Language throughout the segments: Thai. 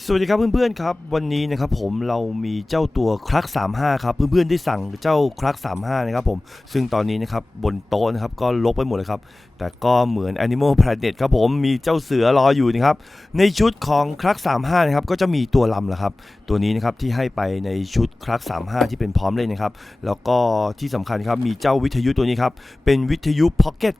สวัสดีครับเพื่อนๆครับวันนี้นะครับผมเรามีเจ้าตัวคลัก35ครับเพื่อนๆได้สั่งเจ้าคลัก35นะครับผมซึ่งตอนนี้นะครับบนโต๊ะนะครับก็ลกไปหมดเลยครับแต่ก็เหมือน Animal Planet ครับผมมีเจ้าเสือรออยู่นะครับในชุดของคลัก35นะครับก็จะมีตัวลำแหละครับตัวนี้นะครับที่ให้ไปในชุดคลัก35 ที่เป็นพร้อมเล่นะครับแล้วก็ที่สำคัญครับมีเจ้าวิทยุตัวนี้ครับเป็นวิทยุพ็อกเก็ต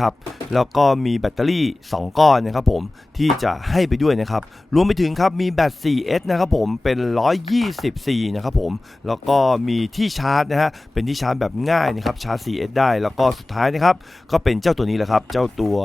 ครับแล้วก็มีแบตเตอรี่ 2 ก้อนนะครับผมที่จะให้ไปด้วยนะครับรวมไปถึงครับมีแบต 4S นะครับผมเป็น 124 นะครับผม แล้วก็มีที่ชาร์จนะฮะ เป็นที่ชาร์จแบบง่ายนะครับ ชาร์จ 4S ได้ แล้วก็สุดท้ายนะครับ ก็เป็นเจ้าตัวนี้แหละครับ เจ้าตัว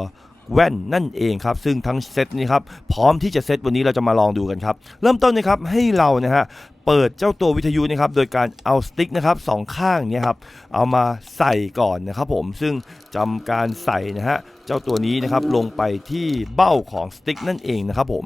แว่นนั่นเองครับ ซึ่งทั้งเซตนี้ครับ พร้อมที่จะเซตวันนี้เราจะมาลองดูกันครับ เริ่มต้นนะครับให้เรานะฮะเปิดเจ้าตัววิทยุนะครับโดยการเอาสติ๊กนะครับสองข้างเนี่ยครับเอามาใส่ก่อนนะครับผมซึ่งจำการใส่นะฮะเจ้าตัวนี้นะครับลงไปที่เบ้าของสติ๊กนั่นเองนะครับผม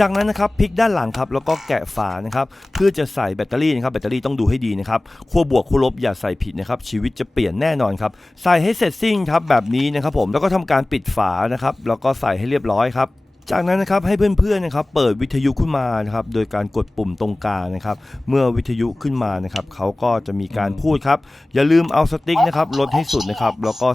จากนั้นนะครับพลิกด้านหลังครับแล้วก็แกะฝานะครับเพื่อจะใส่แบตเตอรี่นะครับแบตเตอรี่ต้องดูให้ดีนะครับขั้วบวกขั้วลบอย่าใส่ผิดนะครับชีวิตจะเปลี่ยนแน่นอนครับใส่ให้เสร็จสิ้นครับแบบนี้นะครับผมแล้วก็ทำการปิดฝานะครับแล้วก็ใส่ให้เรียบร้อยครับจากนั้นนะครับให้เพื่อนๆนะครับเปิดวิทยุขึ้นมานะครับโดยการกดปุ่มตรงกลางนะครับเมื่อวิทยุขึ้นมานะครับเขาก็จะมีการพูดครับอย่าลืมเอาสติ๊กนะครับลดให้สุดนะครับแล้วก็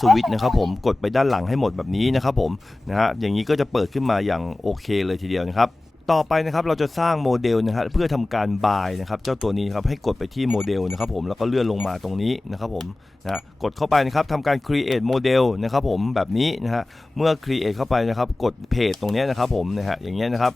สวิตช์นะครับผมกดไปด้านหลังให้หมดแบบนี้นะครับผมนะฮะอย่างนี้ก็จะเปิดขึ้นมาอย่างโอเคเลยทีเดียวนะครับ ต่อไปนะครับเราจะสร้างโมเดลนะฮะเพื่อทำการบายนะครับเจ้าตัวนี้นครับให้กดไปที่โมเดลนะครับผมแล้วก็เลื่อนลงมาตรงนี้นะครับผมนะกดเข้าไปนะครับทำการ create model นะครับผมแบบนี้นะฮะเมื่อ create เข้าไปนะครับกดเพจตรงนี้นะครับผมนะฮะอย่างเงี้ยนะครับ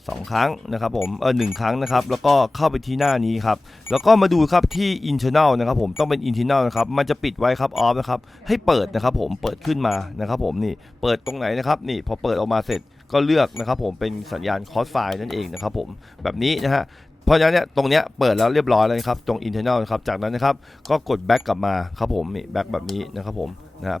สองครั้งนะครับผมเออหนึ่งครั้งนะครับแล้วก็เข้าไปที่หน้านี้ครับแล้วก็มาดูครับที่ internal นะครับผมต้องเป็น internal นะครับมันจะปิดไว้ครับ off นะครับให้เปิดนะครับผมเปิดขึ้นมานะครับผมนี่เปิดตรงไหนนะครับนี่พอเปิดออกมาเสร็จ ก็เลือกนะครับผมเป็นสัญญาณคอสไฟนั่นเองนะครับผมแบบนี้นะฮะเพราะฉะนั้นเนี่ยตรงเนี้ยเปิดแล้วเรียบร้อยแล้วนะครับตรง internal นะครับจากนั้นนะครับก็กด back กลับมาครับผมนี่ back แบบนี้นะครับผมนะฮะเ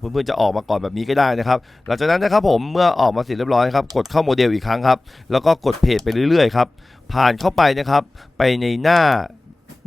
พื่อนๆจะออกมาก่อนแบบนี้ก็ได้นะครับหลังจากนั้นนะครับผมเมื่อออกมาเสร็จเรียบร้อยครับกดเข้าโมเดลอีกครั้งครับแล้วก็กดเพจไปเรื่อยๆครับผ่านเข้าไปนะครับไปในหน้า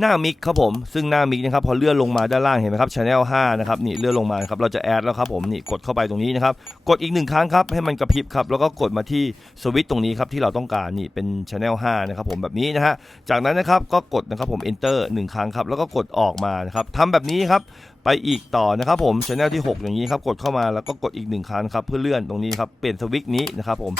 หน้ามิกครับผมซึ่งหน้ามิกนะครับพอเลื่อนลงมาด้านล่างเห็นไหมครับ Channel 5นะครับนี่เลื่อนลงมาครับเราจะแอดแล้วครับผมนี่กดเข้าไปตรงนี้นะครับกดอีกหนึ่งครั้งครับให้มันกระพริบครับแล้วก็กดมาที่สวิตช์ตรงนี้ครับที่เราต้องการนี่เป็น Channel 5นะครับผมแบบนี้นะฮะจากนั้นนะครับก็กดนะครับผม Enter หนึ่งครั้งครับแล้วก็กดออกมานะครับทำแบบนี้ครับ ไปอีกต่อนะครับผม Channel ที่ 6 อย่างนี้ครับกดเข้ามาแล้วก็กดอีกหนึ่งครั้งครับเพื่อเลื่อนตรงนี้ครับเปลี่ยนสวิตช์นี้นะครับผม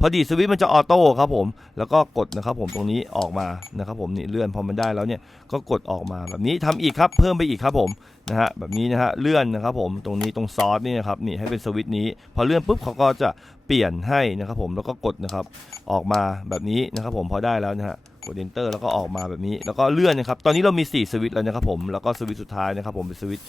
พอดีสวิตช์มันจะออโต้ครับผมแล้วก็กดนะครับผมตรงนี้ออกมานะครับผมนี่เลื่อนพอมันได้แล้วเนี่ยก็กดออกมาแบบนี้ทำอีกครับเพิ่มไปอีกครับผมนะฮะแบบนี้นะฮะเลื่อนนะครับผมตรงนี้ตรงซอสนี่นะครับนี่ให้เป็นสวิตช์นี้ พอเลื่อนปุ๊บเขาก็จะเปลี่ยนให้นะครับผมแล้วก็กดนะครับออกมาแบบนี้นะครับผมพอได้แล้วนะฮะ กด enter แล้วก็ออกมาแบบนี้ แล้วก็เลื่อนนะครับ ตอนนี้เรามี 4 สวิตแล้วนะครับผม แล้วก็สวิตสุดท้ายนะครับผมเป็นสวิตช์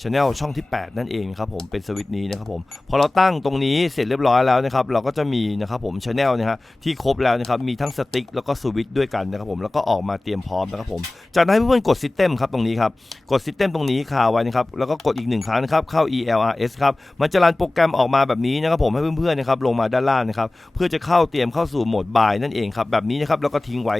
Channel ช่องที่ 8 นั่นเองนะครับผม เป็นสวิตนี้นะครับผม พอเราตั้งตรงนี้เสร็จเรียบร้อยแล้วนะครับ เราก็จะมีนะครับผม Channel นะฮะที่ครบแล้วนะครับ มีทั้งสติ๊กแล้วก็สวิตด้วยกันนะครับผม แล้วก็ออกมาเตรียมพร้อมนะครับผม จากนั้นให้เพื่อนๆกด System ครับตรงนี้ครับ กด System ตรงนี้คาไว้นะครับ แล้วก็กดอีกหนึ่งครั้งนะครับ เข้า ELRS ครับ มันจะรันโปรแกรมออกมาแบบนี้นะครับผม ให้เพื่อนๆนะครับลงมาด้านล่างนะครับ เพื่อจะเข้าเตรียมเข้าสู่โหมดบายนั่นเองครับ แบบนี้นะครับ แล้วก็ทิ้งไว้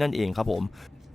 นั่นเองครับผม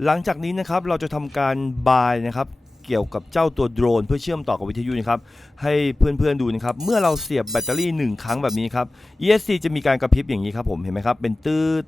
หลังจากนี้นะครับเราจะทำการบายนะครับเกี่ยวกับเจ้าตัวโดรน เพื่อเชื่อมต่อกับวิทยุนะครับให้เพื่อนๆดูนะครับเมื่อเราเสียบแบตเตอรี่ 1 ครั้งแบบนี้ครับ ESC จะมีการกระพริบอย่างนี้ครับผมเห็นไหมครับเป็นตืด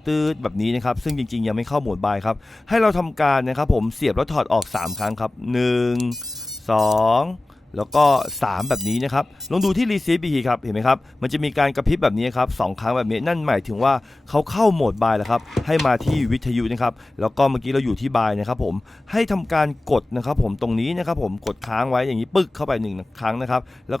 ตืดแบบนี้นะครับซึ่งจริงๆ ยังไม่เข้าโหมดบายครับให้เราทำการนะครับผมเสียบแล้วถอดออก 3 ครั้งครับ 1 2 แล้วก็ 3 แบบนี้นะครับ ลองดูที่ receive อีหีครับ เห็นไหมครับ มันจะมีการกระพริบแบบนี้ครับสองครั้งแบบนี้ นั่นหมายถึงว่าเขาเข้าโหมดบายแล้วครับ ให้มาที่วิทยุนะครับ แล้วก็เมื่อกี้เราอยู่ที่บายนะครับผม ให้ทำการกดนะครับผม ตรงนี้นะครับผม กดค้างไว้อย่างนี้ปึ๊กเข้าไปหนึ่งครั้งนะครับ แล้ว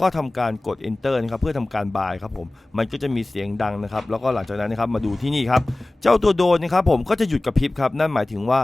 ก็ทำการกด enter นะครับ เพื่อทำการบายครับผม มันก็จะมีเสียงดังนะครับ แล้วก็หลังจากนั้นนะครับ มาดูที่นี่ครับ เจ้าตัวโดนนะครับผม ก็จะหยุดกระพริบครับ นั่นหมายถึงว่า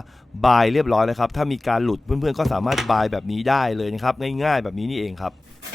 บายเรียบร้อยแล้วครับ ถ้ามีการหลุดเพื่อนๆ ก็สามารถบายแบบนี้ได้เลยนะครับ ง่ายๆแบบนี้นี่เองครับ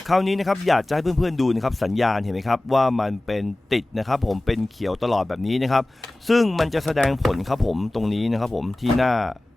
คราวนี้นะครับอยากจะให้เพื่อนๆดูนะครับสัญญาณเห็นไหมครับว่ามันเป็นติดนะครับผมเป็นเขียวตลอดแบบนี้นะครับ ซึ่งมันจะแสดงผลครับผมตรงนี้นะครับผมที่หน้า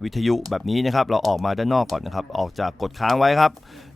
วิทยุแบบนี้นะครับ เราออกมาด้านนอกก่อนนะครับ ออกจากกดค้างไว้ครับ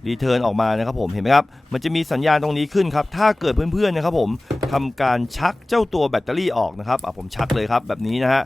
รีเทิร์นออกมานะครับผมเห็นไหมครับ มันจะมีสัญญาณตรงนี้ขึ้นครับ ถ้าเกิดเพื่อนๆนะครับผมทำการชักเจ้าตัวแบตเตอรี่ออกนะครับอะผมชักเลยครับแบบนี้นะฮะ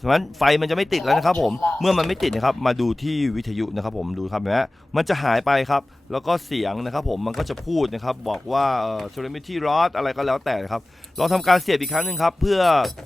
ฉะนั้นไฟมันจะไม่ติดแล้วนะครับผมเมื่อมันไม่ติดนะครับมาดูที่วิทยุนะครับผมดูครับเห็นไหมมันจะหายไปครับ แล้วก็เสียงนะครับผมมันก็จะพูดนะครับบอกว่าเอ่อ telemetry loss อะไรก็แล้วแต่นะครับลองทำการเสียบอีกครั้งหนึ่งครับเพื่อ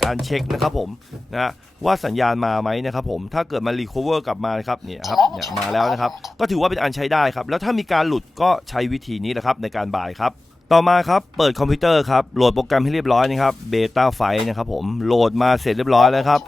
การเช็คนะครับผมนะฮะว่าสัญญาณมาไหมนะครับผมถ้าเกิดมัน recover กลับมานะครับเนี่ยครับเนี่ยมาแล้วนะครับก็ถือว่าเป็นอันใช้ได้ครับแล้วถ้ามีการหลุดก็ใช้วิธีนี้แหละครับในการบายครับ ต่อมาครับเปิดคอมพิวเตอร์ครับโหลดโปรแกรมให้เรียบร้อยนะครับเบต้าไฟนะครับผมโหลดมาเสร็จเรียบร้อยแล้วครับ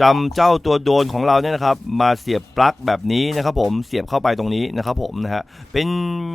จำเจ้าตัวโดนของเราเนี่ยนะครับ มาเสียบปลั๊กแบบนี้นะครับผมเสียบเข้าไปตรงนี้นะครับผมนะฮะเป็น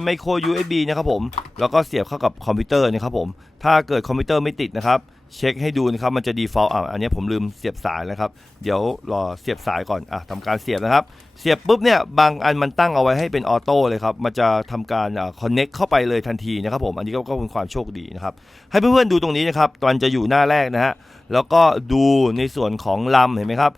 ไมโคร USB นะครับผมแล้วก็เสียบเข้ากับคอมพิวเตอร์นะครับผมถ้าเกิดคอมพิวเตอร์ไม่ติดนะครับ เช็คให้ดูนะครับมันจะ default อะอันนี้ผมลืมเสียบสายนะครับ เดี๋ยวรอเสียบสายก่อนอะทำการเสียบนะครับ เสียบปุ๊บเนี่ยบางอันมันตั้งเอาไว้ให้เป็นออโต้เลยครับ มันจะทำการอ่าคอนเน็กเข้าไปเลยทันทีนะครับผม อันนี้ก็ก็เป็นความโชคดีนะครับ ให้เพื่อนๆดูตรงนี้นะครับตอนจะอยู่หน้าแรกนะฮะ แล้วก็ดูในส่วนของลำเห็นไหมครับ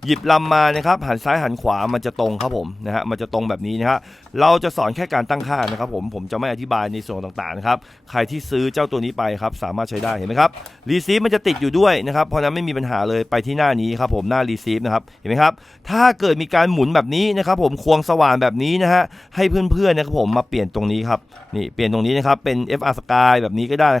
หยิบลำมานะครับหันซ้ายหันขวามันจะตรงครับผมนะฮะมันจะตรงแบบนี้นะฮะเราจะสอนแค่การตั้งค่านะครับผมผมจะไม่อธิบายในส่วนต่างๆนะครับใครที่ซื้อเจ้าตัวนี้ไปครับสามารถใช้ได้เห็นไหมครับรีซีฟมันจะติดอยู่ด้วยนะครับเพราะนั้นไม่มีปัญหาเลยไปที่หน้านี้ครับผมหน้ารีซีฟนะครับเห็นไหมครับถ้าเกิดมีการหมุนแบบนี้นะครับผมควงสว่านแบบนี้นะฮะให้เพื่อนๆนะครับผมมาเปลี่ยนตรงนี้ครับนี่เปลี่ยนตรงนี้นะครับเป็น FR Sky แบบนี้ก็ได้น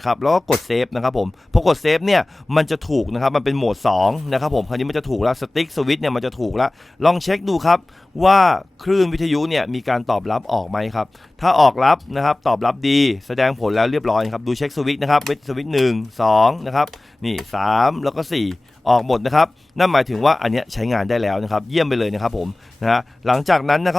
ะครับแล้วก็กดเซฟนะครับผมพอกดเซฟเนี่ยมันจะถูกนะครับมันเป็นโหมด2นะครับผมคราวนี้มันจะถูกแล้วสติ๊กสวิตช์เนี่ยมันจะถูกแล้วลองเช็คดูครับ ว่าคลื่นวิทยุเนี่ยมีการตอบรับออกไหมครับ ถ้าออกรับนะครับตอบรับดีแสดงผลแล้วเรียบร้อยครับดูเช็คสวิตช์นะครับสวิตช์หนึ่งสองนะครับนี่สามแล้วก็สี่ออกหมดนะครับนั่นหมายถึงว่าอันเนี้ยใช้งานได้แล้วนะครับ เยี่ยมไปเลยนะครับผมนะฮะหลังจากนั้นนะค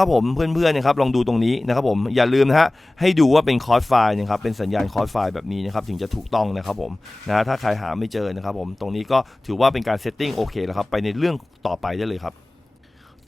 รับผมเพื่อนๆนะครับลองดูตรงนี้นะครับผมอย่าลืมนะฮะให้ดูว่าเป็นคอร์สไฟล์นะครับเป็นสัญญาณคอร์สไฟล์แบบนี้นะครับถึงจะถูกต้องนะครับผมนะถ้าใครหาไม่เจอนะครับผมตรงนี้ก็ถือว่าเป็นการเซตติ้งโอเคแล้วครับไปในเรื่องต่อไปได้เลยครับ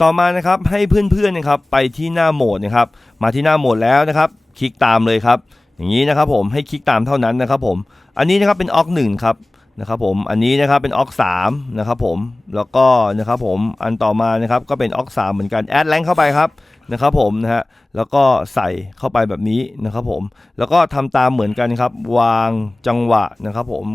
ต่อมานะครับให้เพื่อนๆนะครับไปที่หน้าโหมดนะครับ มาที่หน้าโหมดแล้วนะครับ คลิกตามเลยครับ อย่างนี้นะครับผมให้คลิกตามเท่านั้นนะครับผม อันนี้นะครับเป็นออกหนึ่งครับนะครับผมอันนี้นะครับเป็นออกสามนะครับผมแล้วก็นะครับผมอันต่อมานะครับก็เป็นออกสามเหมือนกันแอดแรงเข้าไปครับ นะครับผมนะฮะแล้วก็ใส่เข้าไปแบบนี้นะครับผมแล้วก็ทำตามเหมือนกันครับวางจังหวะนะครับผม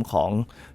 ของ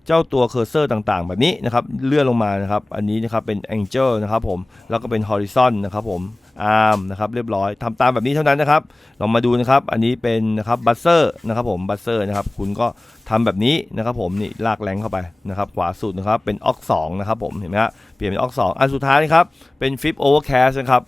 เจ้าตัวเคอร์เซอร์ต่างๆ แบบนี้นะครับเลื่อนลงมานะครับอันนี้นะครับเป็น Angel นะครับผมแล้วก็เป็น Horizon นะครับผมอาร์มนะครับเรียบร้อยทำตามแบบนี้เท่านั้นนะครับลองมาดูนะครับอันนี้เป็นนะครับบัสเซอร์นะครับผมบัสเซอร์นะครับคุณก็ทำแบบนี้นะครับผมนี่ลากแรงเข้าไปนะครับขวาสุดนะครับเป็นออกสองนะครับผมเห็นไหมฮะเปลี่ยนเป็นออกสองอันสุดท้ายนะครับเป็นฟิปโอเวอร์แคสนะครับ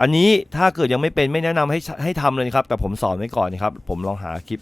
อันนี้ถ้าเกิดยังไม่เป็นไม่แนะนำให้ให้ทำเลยครับ แต่ผมสอนไว้ก่อนนะครับ ผมลองหาคลิป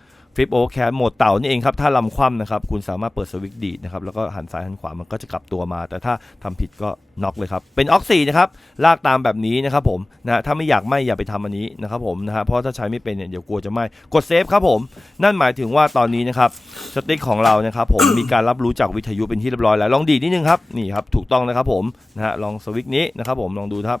ฟิปโอเวอร์แคสโหมดเต่านี่เองครับ ถ้าลำคว่ำนะครับ คุณสามารถเปิดสวิตช์ดีดนะครับ แล้วก็หันซ้ายหันขวามันก็จะกลับตัวมา แต่ถ้าทำผิดก็น็อกเลยครับ เป็นออกสี่นะครับ ลากตามแบบนี้นะครับผมนะถ้าไม่อยากไหมอย่าไปทำอันนี้นะครับผมนะฮะเพราะถ้าใช้ไม่เป็นเนี่ยเดี๋ยวกลัวจะไหมกดเซฟครับผม นั่นหมายถึงว่าตอนนี้นะครับสติ๊กของเรานะครับผมมีการรับรู้จากวิทยุเป็นที่เรียบร้อยแล้วลองดีดนิดนึงครับนี่ครับถูกต้องนะครับผมนะฮะลองสวิตช์นี้นะครับผมลองดูครับ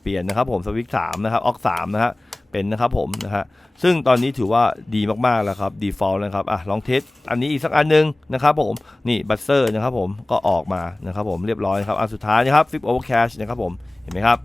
เปลี่ยนนะครับผมสวิตช์สามนะครับออกสามนะฮะเป็นนะครับผมนะฮะซึ่งตอนนี้ถือว่าดีมากๆแล้วครับดีฟอลต์นะครับอะลองเทสอันนี้อีกสักอันหนึงนะครับผมนี่บัตเซอร์นะครับผมก็ออกมานะครับผมเรียบร้อยครับอันสุดท้ายนะครับฟิปโอเวอร์แคชนะครับผมเห็นไหมครับ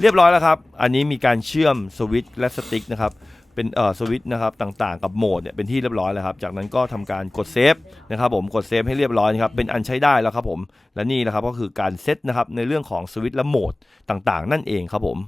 เรียบร้อยแล้วครับ อันนี้มีการเชื่อมสวิตช์และสติ๊กนะครับ เป็นเอ่อสวิตช์นะครับต่างๆ กับโหมดเนี่ยเป็นที่เรียบร้อยแล้วครับ จากนั้นก็ทำการกดเซฟนะครับผมกดเซฟให้เรียบร้อยครับเป็นอันใช้ได้แล้วครับผมและนี่นะครับก็คือการเซตนะครับในเรื่องของสวิตช์และโหมดต่างๆ นั่นเองครับผม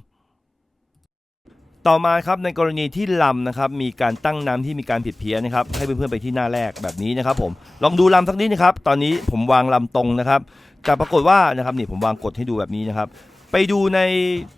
ต่อมาครับในกรณีที่ลำนะครับมีการตั้งน้ำที่มีการผิดเพี้ยนนะครับให้เพื่อนๆไปที่หน้าแรกแบบนี้นะครับผมลองดูลำสักนิดนะครับตอนนี้ผมวางลำตรงนะครับแต่ปรากฏว่านะครับนี่ผมวางกดให้ดูแบบนี้นะครับ ไปดูใน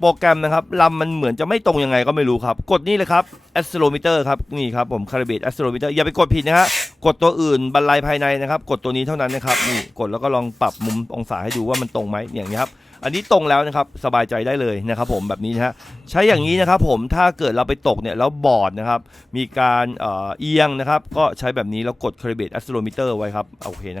โปรแกรมนะครับลำมันเหมือนจะไม่ตรงยังไงก็ไม่รู้ครับ กดนี่เลยครับ accelerometer ครับนี่ครับผม calibrate accelerometer อย่าไปกดผิดนะฮะกดตัวอื่นบรรลัยภายในนะครับ กดตัวนี้เท่านั้นนะครับนี่กดแล้วก็ลองปรับมุมองศาให้ดูว่ามันตรงไหมอย่างนี้ครับอันนี้ตรงแล้วนะครับสบายใจได้เลยนะครับผมแบบนี้นะฮะใช้อย่างนี้นะครับผมถ้าเกิดเราไปตกเนี่ยแล้วบอร์ดนะครับมีการเอียงนะครับก็ใช้แบบนี้แล้วกด calibrate accelerometer ไว้ครับโอเคน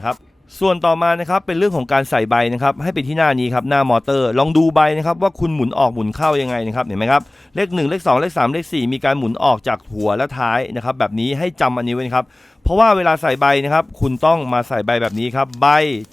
ะครับ ส่วนต่อมานะครับเป็นเรื่องของการใส่ใบนะครับให้เป็นที่หน้านี้ครับหน้ามอเตอร์ ลองดูใบนะครับว่าคุณหมุนออกหมุนเข้ายังไงนะครับเห็นไหมครับเลข1เลข2เลข3เลข4มีการหมุนออกจากหัวและท้ายนะครับแบบนี้ให้จำอันนี้ไว้นะครับเพราะว่าเวลาใส่ใบนะครับคุณต้องมาใส่ใบแบบนี้ครับใบ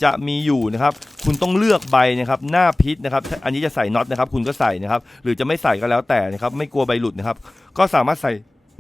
จะมีอยู่นะครับคุณต้องเลือกใบนะครับหน้าพิษนะครับอันนี้จะใส่น็อตนะครับคุณก็ใส่นะครับหรือจะไม่ใส่ก็แล้วแต่นะครับไม่กลัวใบหลุดนะครับก็สามารถใส่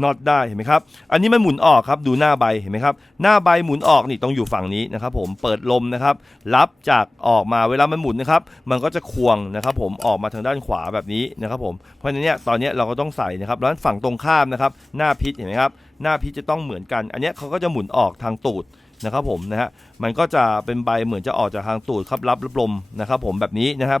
น็อตได้เห็นไหมครับ อันนี้มันหมุนออกครับดูหน้าใบเห็นไหมครับ หน้าใบหมุนออกนี่ต้องอยู่ฝั่งนี้นะครับผมเปิดลมนะครับ รับจากออกมาเวลามันหมุนนะครับ มันก็จะควงนะครับ ผมออกมาทางด้านขวาแบบนี้นะครับผมเพราะฉะนั้นเนี่ยตอนนี้เราก็ต้องใส่นะครับแล้วฝั่งตรงข้ามนะครับ หน้าพิษเห็นไหมครับหน้าพิษจะต้องเหมือนกัน อันนี้เขาก็จะหมุนออกทางตูดนะครับผมนะฮะมันก็จะเป็นใบเหมือนจะออกจากทางตูดครับรับรับลมนะครับผมแบบนี้นะครับ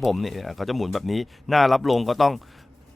ผมเนี่ยเขาจะหมุนแบบนี้หน้ารับลมก็ต้อง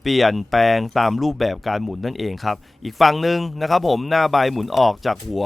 เปลี่ยนแปลงตามรูปแบบการหมุนนั่นเองครับ อีกฝั่งหนึ่งนะครับผมหน้าใบหมุนออกจากหัว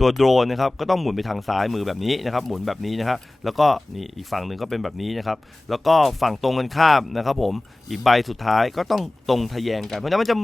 ตัวโดรนนะครับก็ต้องหมุนไปทางซ้ายมือแบบนี้นะครับหมุนแบบนี้นะครับแล้วก็นี่อีกฝั่งหนึ่งก็เป็นแบบนี้นะครับแล้วก็ฝั่งตรงกันข้ามนะครับผมอีกใบสุดท้ายก็ต้องตรงทะแยงกันเพราะฉะนั้นมันจะ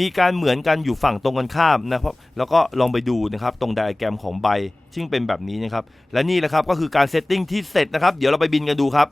มีการเหมือนกันอยู่ฝั่งตรงกันข้ามนะครับแล้วก็ลองไปดูนะครับตรงไดอะแกรมของใบซึ่งเป็นแบบนี้นะครับและนี่แหละครับก็คือการเซตติ้งที่เสร็จนะครับเดี๋ยวเราไปบินกันดูครับ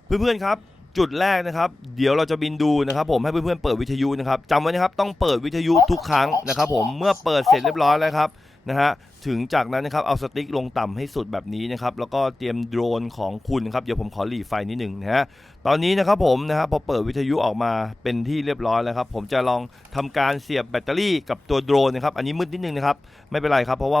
เพื่อนๆครับ จุดแรกนะครับ เดี๋ยวเราจะบินดูนะครับ ผมให้เพื่อนๆเปิดวิทยุนะครับจำไว้นะครับต้องเปิดวิทยุทุกครั้งนะครับ ผมเมื่อเปิดเสร็จเรียบร้อยแล้วครับนะฮะถึงจากนั้นนะครับเอาสติ๊กลงต่ำให้สุดแบบนี้นะครับแล้วก็เตรียมโดรนของคุณนะครับเดี๋ยวผมขอหลีไฟนิดหนึ่งนะฮะตอนนี้นะครับผมนะฮะพอเปิดวิทยุออกมาเป็นที่เรียบร้อยแล้วครับผมจะลองทำการเสียบแบตเตอรี่กับตัวโดรนนะครับอันนี้มืดนิดนึงนะครับไม่เป็นไรครับเพราะว่า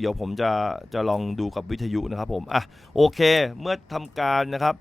เดี๋ยวผมจะจะลองดูกับวิทยุนะครับผมอะโอเค เมื่อทำการนะครับ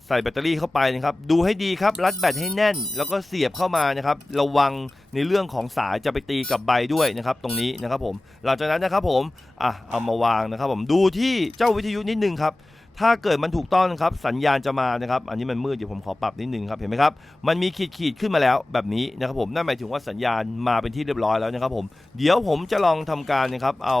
ใส่แบตเตอรี่เข้าไปนะครับ ดูให้ดีครับ รัดแบตให้แน่น แล้วก็เสียบเข้ามานะครับ ระวังในเรื่องของสายจะไปตีกับใบด้วยนะครับ ตรงนี้นะครับผม หลังจากนั้นนะครับผมอะเอามาวางนะครับผมดูที่เจ้าวิทยุนิดนึงครับถ้าเกิดมันถูกต้องนะครับสัญญาณจะมานะครับ อันนี้มันมืดเดี๋ยวผมขอปรับนิดนึงครับเห็นไหมครับมันมีขีดขีดขึ้นมาแล้วแบบนี้นะครับผมนั่นหมายถึงว่าสัญญาณมาเป็นที่เรียบร้อยแล้วนะครับผมเดี๋ยวผมจะลองทำการนะครับเอา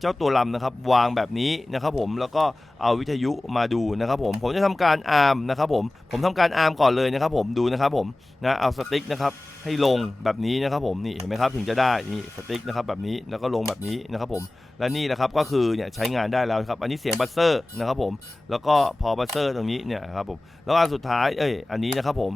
เจ้าตัวลำนะครับวางแบบนี้นะครับผมแล้วก็เอาวิทยุมาดูนะครับผมผมจะทำการอาร์มนะครับผมผมทำการอาร์มก่อนเลยนะครับผมดูนะครับผมนะเอาสติ๊กนะครับให้ลงแบบนี้นะครับผมนี่เห็นไหมครับถึงจะได้นี่สติ๊กนะครับแบบนี้แล้วก็ลงแบบนี้นะครับผมและนี่นะครับก็คือเนี่ยใช้งานได้แล้วครับอันนี้เสียงบัสเซอร์นะครับผมแล้วก็พอบัสเซอร์ตรงนี้เนี่ยครับผมแล้วอันสุดท้ายเอ้ยอันนี้นะครับผม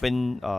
เป็น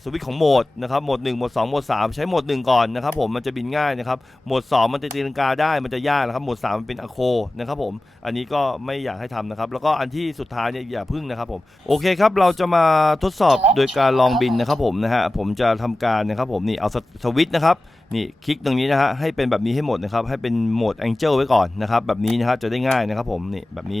สวิตช์ของโหมดนะครับโหมด1โหมด2โหมด3 ใช้โหมด 1 ก่อนนะครับผมมันจะบินง่ายนะครับโหมด 2 มันจะตีลังกาได้มันจะยากนะครับโหมด 3 มันเป็นอะโคนะครับผมอันนี้ก็ไม่อยากให้ทำนะครับ แล้วก็อันที่สุดท้ายเนี่ยอย่าพึ่งนะครับผมโอเคครับเราจะมาทดสอบโดยการลองบินนะครับผมนะฮะผมจะทำการนะครับผมนี่เอาสสวิตช์นะครับ นี่คลิกตรงนี้นะฮะให้เป็นแบบนี้ให้หมดนะครับให้เป็นโหมด Angel ไว้ก่อนนะครับแบบนี้นะฮะจะได้ง่ายนะครับผมนี่แบบนี้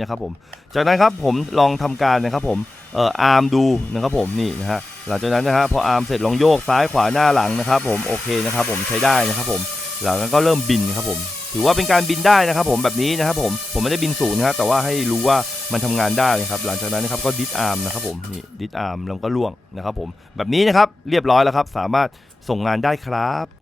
นะครับผม จากนั้นครับผมลองทำการนะครับผมเอ่ออาร์มดูนะครับผมนี่นะฮะหลังจากนั้นนะฮะพออาร์มเสร็จลองโยกซ้ายขวาหน้าหลังนะครับผมโอเคนะครับผมใช้ได้นะครับผมหลังจากนั้นก็เริ่มบินครับผมถือว่าเป็นการบินได้นะครับผมแบบนี้นะครับผมผมไม่ได้บินสูงนะครับแต่ว่าให้รู้ว่ามันทำงานได้นะครับหลังจากนั้นนะครับก็ดิสอาร์มนะครับผมนี่ดิสอาร์มแล้วก็ล่วงนะครับผมแบบนี้นะครับเรียบร้อยแล้วครับ สามารถส่งงานได้ครับ